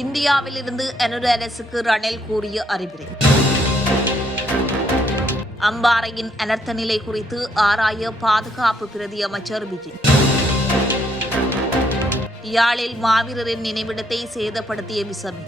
இந்தியாவிலிருந்து எனது அரசுக்கு ரணில் கூறிய அறிவுரை அம்பாறையின் அனர்த்த நிலை குறித்து ஆராய பாதுகாப்பு பிரதி அமைச்சர் விஜய் யாழில் மாவீரரின் நினைவிடத்தை சேதப்படுத்திய விசமி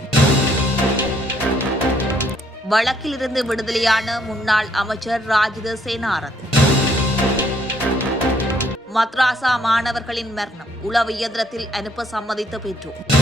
வழக்கிலிருந்து விடுதலையான முன்னாள் அமைச்சர் ராஜித சேனாரத். மத்ராசா மாணவர்களின் மரணம். உளவு இயந்திரத்தில் அனுப்ப சம்மதித்த பெற்றோர்.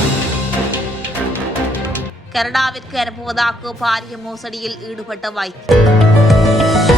கனடாவிற்கு அனுப்புவதாக பாரிய மோசடியில் ஈடுபட்ட வைத்தியர்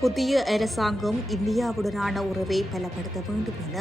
புதிய அரசாங்கம் இந்தியாவுடனான உறவை பலப்படுத்த வேண்டும் என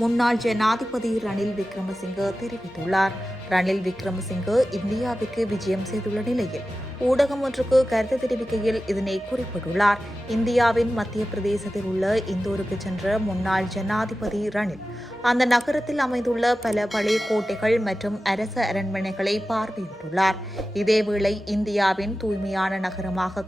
முன்னாள் ஜனாதிபதி ரணில் விக்ரமசிங்கே தெரிவித்துள்ளார். ரணில் விக்ரமசிங்கே இந்தியாவிற்கு விஜயம் செய்துள்ள நிலையில் ஊடகம் ஒன்றுக்கு கருத்து தெரிவிக்கையில் இதனை குறிப்பிட்டுள்ளார். இந்தியாவின் மத்திய பிரதேசத்தில் உள்ள இந்தூருக்கு சென்ற முன்னாள் ஜனாதிபதி ரணில் அந்த நகரத்தில் அமைந்துள்ள பல பழைய கோட்டைகள் மற்றும் அரச அரண்மனைகளை பார்வையிட்டுள்ளார். இதேவேளை இந்தியாவின் தூய்மையான நகரமாக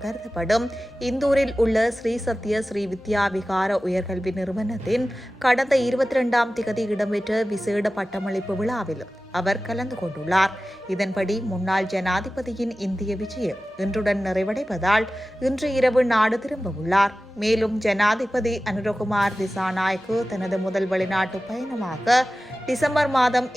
கருதப்படும் இந்தூரில் உள்ள ஸ்ரீ சத்ய ஸ்ரீ வித்யா விகார உயர்கல்வி நிறுவனத்தின் கடந்த இருபத்தி இரண்டாம் திகதி இடம்பெற்ற விசேட பட்டமளிப்பு விழாவிலும் அவர் கலந்து கொண்டுள்ளார். இதன்படி முன்னாள் ஜனாதிபதியின் இந்திய விஜயம் இன்றுடன் நிறைவடைவதால் இன்று இரவு நாடு திரும்ப உள்ளார் மேலும் ஜனாதிபதி அனுரகுமார் திசாநாயக்கு தனது முதல் வெளிநாட்டு பயணமாக டிசம்பர் மாதம்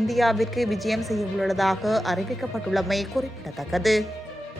இந்தியாவிற்கு விஜயம் செய்யவுள்ளதாக அறிவிக்கப்பட்டுள்ளமை குறிப்பிடத்தக்கது.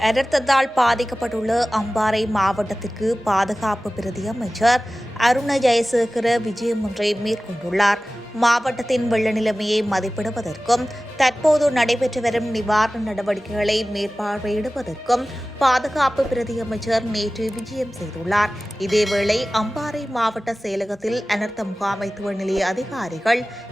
அனர்த்தத்தால் பாதிக்கப்பட்டுள்ள அம்பாறை மாவட்டத்திற்கு பாதுகாப்பு பிரதி அமைச்சர் அருண ஜெயசேகர விஜயம் ஒன்றை மேற்கொண்டுள்ளார். மாவட்டத்தின் வெள்ள நிலைமையை மதிப்பிடுவதற்கும் தற்போது நடைபெற்று வரும் நிவாரண நடவடிக்கைகளை மேற்பார்வையிடுவதற்கும் பாதுகாப்பு பிரதி அமைச்சர் நேற்று விஜயம் செய்துள்ளார். இதேவேளை அம்பாறை மாவட்ட செயலகத்தில் அனர்த்த முகாமைத்துவ நிலைய அதிகாரிகள்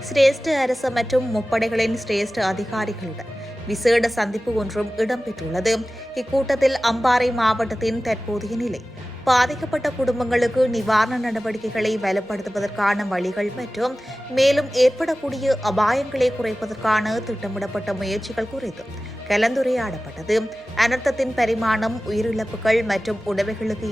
சிரேஷ்ட அரசு மற்றும் முப்படைகளின் சிரேஷ்ட அதிகாரிகளுடன் விசேட சந்திப்பு ஒன்றும் இடம்பெற்றுள்ளது. இக்கூட்டத்தில் அம்பாறை மாவட்டத்தின் தற்போதைய நிலை பாதிக்கப்பட்ட குடும்பங்களுக்கு நிவாரண நடவடிக்கைகளை வலுப்படுத்துவதற்கான வழிகள் மற்றும் மேலும் ஏற்படக்கூடிய அபாயங்களை குறைப்பதற்கான திட்டமிடப்பட்ட முயற்சிகள் குறித்து கலந்துரையாடப்பட்டது. அனர்த்தத்தின் பரிமாணம் உயிரிழப்புகள் மற்றும் உடமைகளுக்கு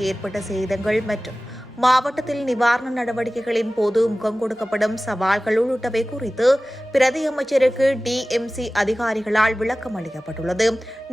ஏற்பட்ட சேதங்கள் மற்றும் மாவட்டத்தில் நிவாரண நடவடிக்கைகளின் போது முகம் கொடுக்கப்படும் சவால்கள் உள்ளிட்டவை குறித்து பிரதி அமைச்சருக்கு டிஎம்சி அதிகாரிகளால் விளக்கம் அளிக்கப்பட்டுள்ளது.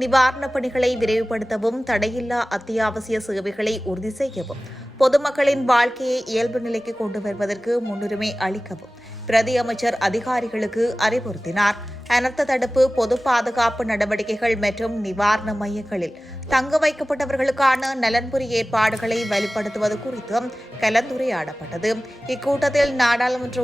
நிவாரணப் பணிகளை விரைவுபடுத்தவும் தடையில்லா அத்தியாவசிய சேவைகளை உறுதி செய்யவும் பொதுமக்களின் வாழ்க்கையை இயல்பு நிலைக்கு கொண்டு வருவதற்கு முன்னுரிமை அளிக்கவும் பிரதி அமைச்சர் அதிகாரிகளுக்கு அறிவுறுத்தினார். அனர்த்த தடுப்பு பொது பாதுகாப்பு நடவடிக்கைகள் மற்றும் நிவாரண மையங்களில் தங்க வைக்கப்பட்டவர்களுக்கான நலன்புரி ஏற்பாடுகளை வலுப்படுத்துவது குறித்தும் கலந்துரையாடப்பட்டது. இக்கூட்டத்தில் நாடாளுமன்ற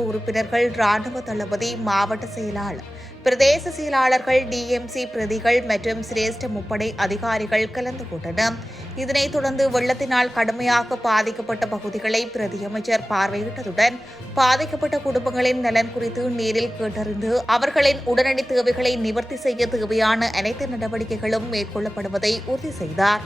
உறுப்பினர்கள் ராணுவ தளபதி மாவட்ட செயலாளர் பிரதேச செயலாளர்கள் டிஎம்சி பிரதிகள் மற்றும் சிரேஷ்ட முப்படை அதிகாரிகள் கலந்து கொண்டனர். இதனைத் தொடர்ந்து வெள்ளத்தினால் கடுமையாக பாதிக்கப்பட்ட பகுதிகளை பிரதியமைச்சர் பார்வையிட்டதுடன் பாதிக்கப்பட்ட குடும்பங்களின் நலன் குறித்து நேரில் கேட்டறிந்து அவர்களின் உடனடி தேவைகளை நிவர்த்தி செய்ய தேவையான அனைத்து நடவடிக்கைகளும் மேற்கொள்ளப்படுவதை உறுதி செய்தார்.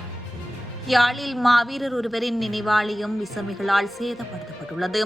யாழில் மாவீரர் ஒருவரின் நினைவாலயம் விசமிகளால் சேதப்படுத்தப்பட்டுள்ளது.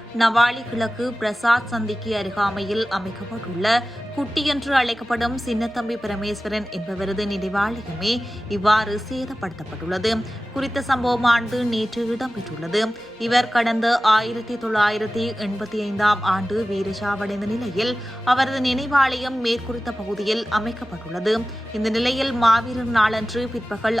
நவாலி கிழக்கு பிரசாத் சந்திக்கு அருகாமையில் அமைக்கப்பட்டுள்ள குட்டி என்று அழைக்கப்படும் சின்னத்தம்பி பரமேஸ்வரன் என்பவரது நினைவாலயமே இவ்வாறு சேதப்படுத்தப்பட்டுள்ளது. குறித்த சம்பவம் ஆண்டு நேற்று இடம்பெற்றுள்ளது. இவர் கடந்த ஆயிரத்தி தொள்ளாயிரத்தி எண்பத்தி ஐந்தாம் ஆண்டு வீரசாவடைந்த நிலையில் அவரது நினைவாலயம் மேற்குறித்த பகுதியில் அமைக்கப்பட்டுள்ளது. இந்த நிலையில் மாவீரர் நாளன்று பிற்பகல்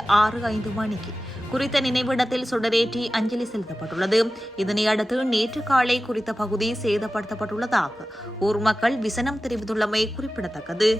ஆறு ஐந்து மணிக்கு குறித்த நினைவிடத்தில் சுடரேற்றி அஞ்சலி செலுத்தப்பட்டுள்ளது. இதனை அடுத்து நேற்று காலை குறித்த பகுதி சேதப்படுத்தப்பட்டுள்ளதாக ஊர் மக்கள் விசனம் தெரிவித்துள்ளமை குறிப்பிடத்தக்கது.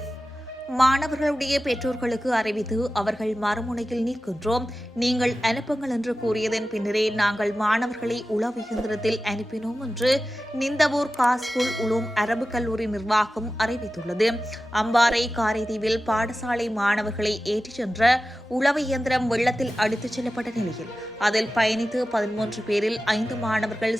மாணவர்களுடைய பெற்றோர்களுக்கு அறிவித்து அவர்கள் மறுமுனையில் நிற்கின்றோம். நீங்கள் அனுப்புங்கள் என்று கூறியதன் பின்னரே நாங்கள் மாணவர்களை உளவு இயந்திரத்தில் அனுப்பினோம் என்று நிந்தவூர் காஸ்கூல் உளும் அரபு கல்லூரி நிர்வாகம் அறிவித்துள்ளது. அம்பாறை காரைதீவில் பாடசாலை மாணவர்களை ஏற்றிச் சென்ற உளவு இயந்திரம் வெள்ளத்தில் அடித்துச் செல்லப்பட்ட நிலையில் அதில் பயணித்து பதிமூன்று பேரில் ஐந்து மாணவர்கள்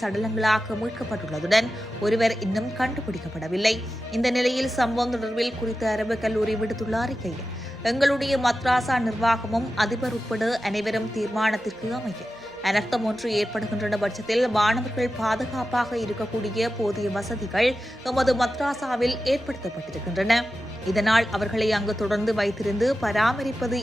சடலங்களாக மீட்கப்பட்டுள்ளதுடன் ஒருவர் இன்னும் கண்டுபிடிக்கப்படவில்லை. இந்த நிலையில் சம்பவம் தொடர்பில் குறித்த அரபு கல்லூரி விடுத்துள்ள அறிக்கையில் எங்களுடைய மத்ராசா நிர்வாகமும் அதிபர் உட்பட அனைவரும் தீர்மானத்திற்கு அமைய அனர்த்தம் ஒன்று ஏற்படுகின்ற பட்சத்தில் மாணவர்கள் பாதுகாப்பாக இருக்கக்கூடிய போதிய வசதிகள் எமது மத்ராசாவில் ஏற்படுத்தப்பட்டிருக்கின்றன. இதனால் அவர்களை அங்கு தொடர்ந்து வைத்திருந்து பராமரிப்பது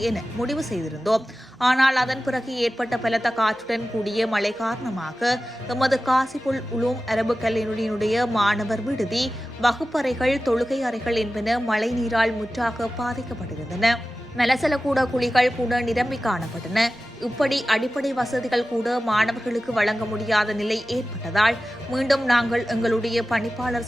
என முடிவு செய்திருந்தோம். ஆனால் அதன் பிறகு ஏற்பட்ட பலத்த காற்றுடன் கூடிய மழை காரணமாக எமது காசிபுல் உலூம் அரபு கல்லூரியினுடைய மாணவர் விடுதி வகுப்பறைகள் தொழுகை அறைகள் என்பன மழை நீரால் முற்றாக பாதிக்கப்பட்டிருந்தன. மலசல கூட குழிகள் கூட நிரம்பி காணப்பட்டன. இப்படி அடிப்படை வசதிகள் கூட மாணவர்களுக்கு வழங்க முடியாத நிலை ஏற்பட்டதால் மீண்டும் நாங்கள் எங்களுடைய பணிப்பாளர்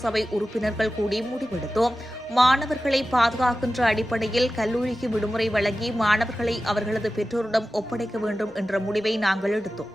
சபை உறுப்பினர்கள் கூடி முடிவெடுத்தோம். மாணவர்களை பாதுகாக்கின்ற அடிப்படையில் கல்லூரிக்கு விடுமுறை வழங்கி மாணவர்களை அவர்களது பெற்றோரிடம் ஒப்படைக்க வேண்டும் என்ற முடிவை நாங்கள் எடுத்தோம்.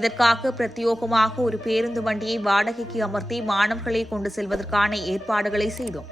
இதற்காக பிரத்யோகமாக ஒரு பேருந்து வண்டியை வாடகைக்கு அமர்த்தி மாணவர்களை கொண்டு செல்வதற்கான ஏற்பாடுகளை செய்தோம்.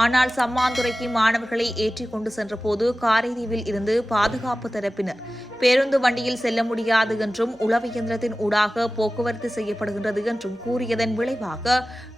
ஆனால் சம்மாந்துறைக்கு மாணவர்களை ஏற்றி கொண்டு சென்றபோது காரைதீவில் இருந்து பாதுகாப்பு தரப்பினர் பேருந்து வண்டியில் செல்ல முடியாது என்றும் உளவு இயந்திரத்தின் ஊடாக போக்குவரத்து செய்யப்படுகின்றது என்றும் கூறியதன் விளைவாக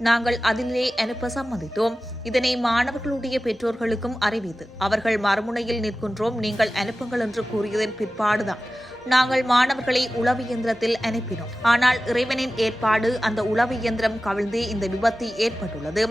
நாங்கள் அதிலே அனுப்ப சம்மதித்தோம். இதனை மாணவர்களுடைய பெற்றோர்களுக்கும் அறிவித்து அவர்கள் மறுமுனையில் நிற்கின்றோம். நீங்கள் அனுப்புங்கள் என்று கூறியதன் பிற்பாடுதான் நாங்கள் மாணவர்களை உளவு இயந்திரத்தில் அனுப்பினோம். ஆனால் இறைவனின் ஏற்பாடு அந்த உளவு இயந்திரம் கவிழ்ந்து இந்த விபத்து ஏற்பட்டுள்ளது.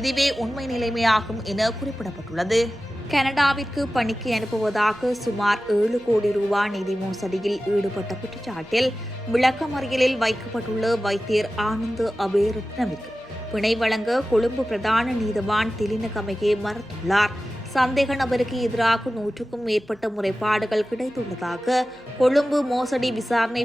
இதுவே உண்மை நிலைமை நிலைமையாகும் என குறிப்பிடப்பட்டுள்ளது. கனடாவிற்கு பணிக்கு அனுப்புவதாக சுமார் ஏழு கோடி ரூபாய் நிதி மோசடியில் ஈடுபட்ட குற்றச்சாட்டில் விளக்கமறியலில் வைக்கப்பட்டுள்ள வைத்தியர் ஆனந்த் அபேரத்னவிற்கு பிணை வழங்க கொழும்பு பிரதான நீதவான் திலினகமையே மறுத்துள்ளார். சந்தேக நபருக்கு எதிராக நூற்றுக்கும் மேற்பட்ட முறைப்பாடுகள் கிடைத்துள்ளதாக கொழும்பு மோசடி விசாரணை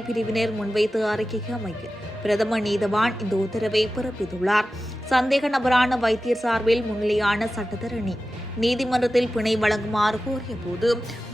பிரிவினர் முன்வைத்த அறிக்கை அமைய பிரதம நீதவான் இந்த உத்தரவை பிறப்பித்துள்ளார். சந்தேக நபரான வைத்தியர் சார்பில் முன்னிலையான சட்டத்தரணி நீதிமன்றத்தில் பிணை வழங்குமாறு கோரிய போது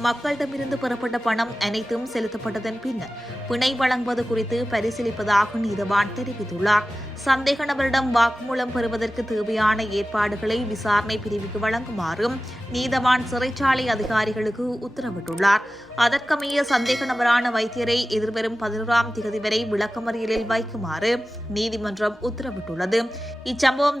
மக்களிடமிருந்து பெறப்பட்ட பணம் அனைத்தும் செலுத்தப்பட்டதன் பின்னர் பிணை வழங்குவது குறித்து பரிசீலிப்பதாக நீதவான் தெரிவித்துள்ளார். சந்தேக நபரிடம் வாக்குமூலம் பெறுவதற்கு தேவையான ஏற்பாடுகளை விசாரணை பிரிவுக்கு வழங்குமாறும் நீதவான் சிறைச்சாலை அதிகாரிகளுக்கு உத்தரவிட்டுள்ளார். அதற்கமைய சந்தேக நபரான வைத்தியரை எதிர்வரும் பதினோராம் திகதி வரை விளக்கமறியலில் அளிக்குமாறு நீதிமன்றம் உத்தரவிட்டுள்ளது. இச்சம்பவம்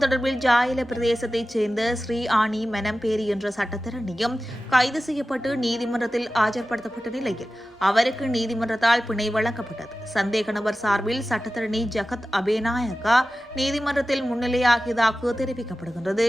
தொடர்பில் ஜாயில பிரதேசத்தைச் சேர்ந்த ஸ்ரீ ஆணி மெனம்பேரி என்ற சட்டத்திறனியும் கைது செய்யப்பட்டு நீதிமன்றத்தில் ஆஜர்படுத்தப்பட்ட நிலையில் அவருக்கு நீதிமன்றத்தால் பிணை வழங்கப்பட்டது. சந்தேக நபர் சார்பில் சட்டத்திரணி ஜகத் அபேநாயகா நீதிமன்றத்தில் முன்னிலையாகியதாக தெரிவிக்கப்படுகின்றது.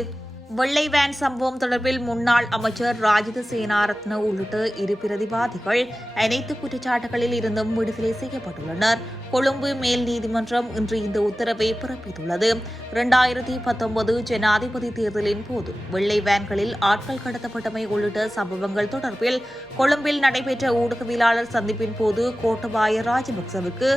வெள்ளை வேன் சம்பவம் தொடர்பில் முன்னாள் அமைச்சர் ராஜித சேனாரத்ன உள்ளிட்ட இரு பிரதிவாதிகள் அனைத்து குற்றச்சாட்டுகளில் இருந்தும் விடுதலை செய்யப்பட்டுள்ளனர். கொழும்பு மேல் நீதிமன்றம் இன்று இந்த உத்தரவை பிறப்பித்துள்ளது. இரண்டாயிரத்தி பத்தொன்பது ஜனாதிபதி தேர்தலின் போது வெள்ளை வேன்களில் ஆட்கள் கடத்தப்பட்டமை உள்ளிட்ட சம்பவங்கள் தொடர்பில் கொழும்பில் நடைபெற்ற ஊடகவியலாளர் சந்திப்பின் போது கோட்டபாய ராஜபக்சவுக்கு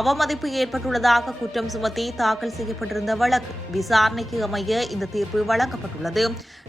அவமதிப்பு ஏற்பட்டுள்ளதாக குற்றம் சுமத்தி தாக்கல் செய்யப்பட்டிருந்த வழக்கு விசாரணைக்கு அமைய இந்த தீர்ப்பு வழங்கப்பட்டுள்ளது. உள்ளது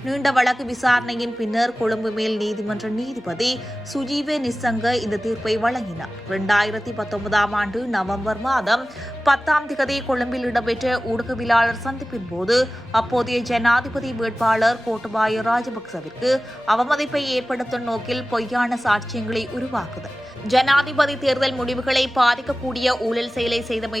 நீண்ட வழக்கு விசாரணையின் பின்னர் கொழும்பு மேல் நீதிமன்ற நீதிபதி சுஜீவே நிசங்க இந்த தீர்ப்பை வழங்கினார். இரண்டாயிரத்தி பத்தொன்பதாம் ஆண்டு நவம்பர் மாதம் பத்தாம் திகதி கொழும்பில் இடம்பெற்ற ஊடகவியலாளர் சந்திப்பின் போது அப்போதைய ஜனாதிபதி வேட்பாளர் கோட்டபாய ராஜபக்சவிற்கு அவமதிப்பை ஏற்படுத்தும் நோக்கில் பொய்யான சாட்சியங்களை உருவாக்குதல். ஜனாதிபதி தேர்தல் முடிவுகளை பாதிக்கக்கூடிய ஊழல் செயலை செய்தமை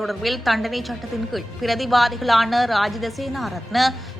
தொடர்பில் தண்டனை சட்டத்தின் கீழ் பிரதிவாதிகளான ராஜித சேனாரத்ன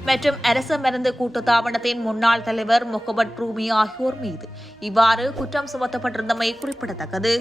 மற்றும் அரச மருந்து கூட்டுத்தாபனத்தின் முன்னாள் தலைவர் முகமட் ரூமி ஆகியோர் மீது இவ்வாறு குற்றம் சுமத்தப்பட்டிருந்தமை குறிப்பிடத்தக்கது.